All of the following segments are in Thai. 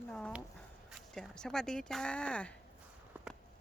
พี่น้องจ้ะสวัสดีจ้า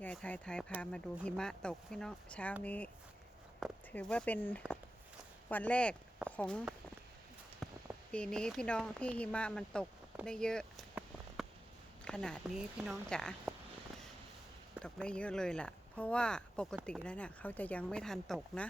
ยายไทยไทยพามาดูหิมะตกพี่น้องเช้านี้ ถือว่าเป็นวันแรกของปีนี้พี่น้องที่หิมะมันตกได้เยอะ ขนาดนี้พี่น้องจ๋าตกได้เยอะเลยล่ะ เพราะว่าปกติแล้วเนี่ยเขาจะยังไม่ทันตกนะ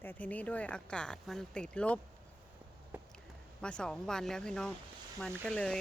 แต่ทีนี้ด้วยอากาศมันติดลบ มาสองวันแล้วพี่น้องมันก็เลย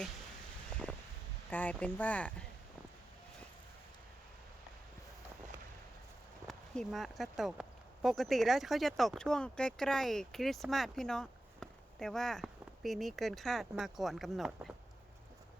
กลายเป็นว่าหิมะก็ตก ปกติแล้วเขาจะตกช่วงใกล้ ๆ คริสต์มาสพี่น้อง แต่ว่าปีนี้เกินคาดมาก่อนกำหนด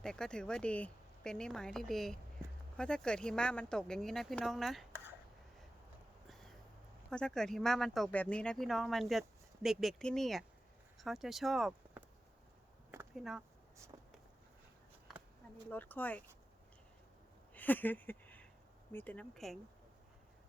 แต่ก็ถือว่าดีเป็นนิหมายที่ดี เพราะถ้าเกิดหิมะมันตกอย่างนี้นะพี่น้องนะ เพราะถ้าเกิดหิมะมันตกแบบนี้นะพี่น้องมันจะเด็กๆที่นี่อะเขาจะชอบ พี่น้อง นนี้รถค่อย มีแต่น้ำแข็ง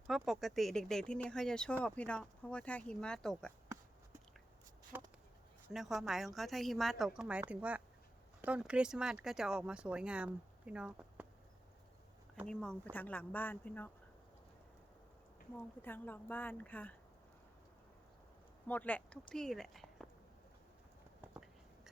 เพราะปกติเด็ก ๆ ที่นี่เขาจะชอบพี่น้อง เพราะว่าถ้าหิมะตกอะ่ะเพราะในความหมายของเขาถ้าหิมะตกก็หมายถึงว่า ต้นคริสต์มาสก็จะออกมาสวยงาม พี่น้อง อันนี้มองไปทางหลังบ้านพี่น้อง มองไปทางหลังบ้านค่ะ หมดแหละทุกที่แหละ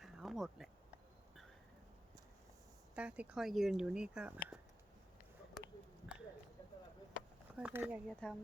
ขาวหมดแหละ ตาที่ค่อยยืนอยู่นี่ก็ค่อยก็อยากจะทำ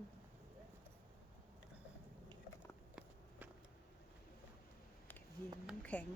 ยิงน้ำแข็ง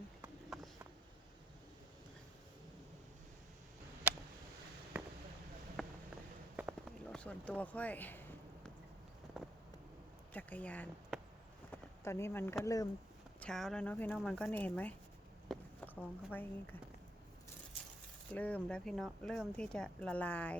รถส่วนตัวค่อย จักรยาน ตอนนี้มันก็เริ่มเช้าแล้วเนาะพี่น้องมันก็เนี่ยเห็นไหม ของเข้าไปอย่างนี้กัน เริ่มแล้วพี่น้องเริ่มที่จะละลาย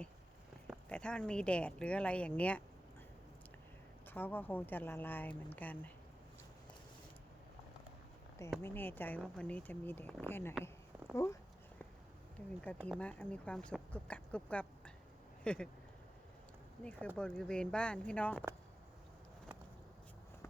แต่ถ้ามันมีแดดหรืออะไรอย่างเงี้ยเขาก็คงจะละลายเหมือนกัน แต่ไม่แน่ใจว่าวันนี้จะมีแดดแค่ไหนโอ้เดินกับหิมะมีความสุขกรุบกรับกรุบกับ นี่คือบริเวณบ้านพี่น้อง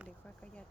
เด็กว่าก็จะ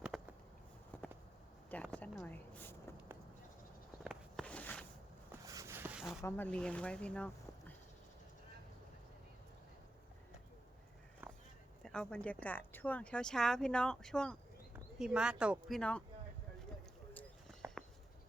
จัดซะหน่อย ก็มาเรียงไว้พี่น้องจะเอาบรรยากาศช่วงเช้าๆพี่น้องช่วงหิมะตกพี่น้อง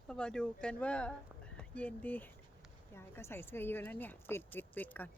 เรามาดูกันว่าเย็นดี ยายก็ใส่เสื้อเยอะแล้วเนี่ย ปิดปิดปิดก่อน